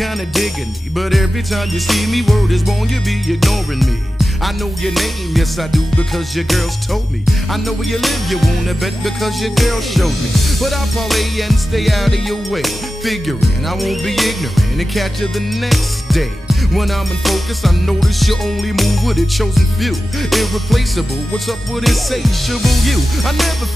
kinda digging me. But every time you see me, word is born, you be ignoring me. I know your name, yes I do, because your girls told me. I know where you live, you wanna bet because your girl showed me. But I'll parlay and stay out of your way, figuring I won't be ignorant and catch you the next day. When I'm in focus, I notice you only move with a chosen few. Irreplaceable, what's up with insatiable you? I never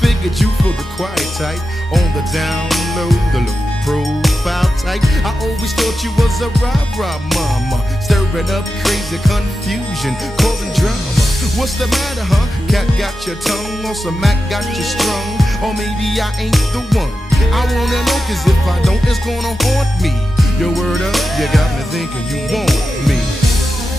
figured you for the quiet type. On the down low, the low type. I always thought you was a rah-rah mama. Stirring up crazy confusion, causing drama. What's the matter, huh? Cat got your tongue, or some Mac got you strung. Or maybe I ain't the one. I wanna know, cause if I don't, it's gonna haunt me. Your word up, you got me thinking you want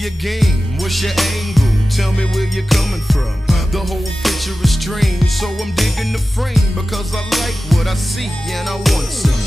your game. What's your angle? Tell me where you're coming from. The whole picture is strange, so I'm digging the frame because I like what I see and I want some.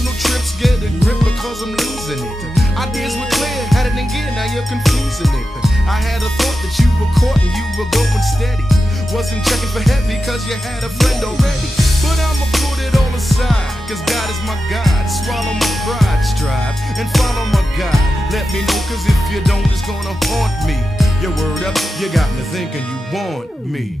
Trips get a grip because I'm losing it. Ideas were clear, had it in gear, now you're confusing it. I had a thought that you were caught and you were going steady. Wasn't checking for heavy cause you had a friend already. But I'ma put it all aside, cause God is my God. Swallow my pride, strive, and follow my God. Let me know, cause if you don't, it's gonna haunt me. Your word up, you got me thinking you want me.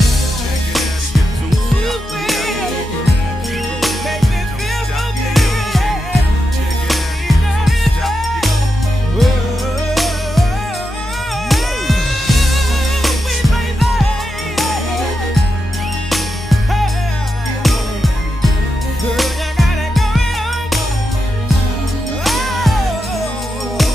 My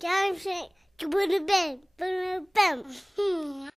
Starting time. Time to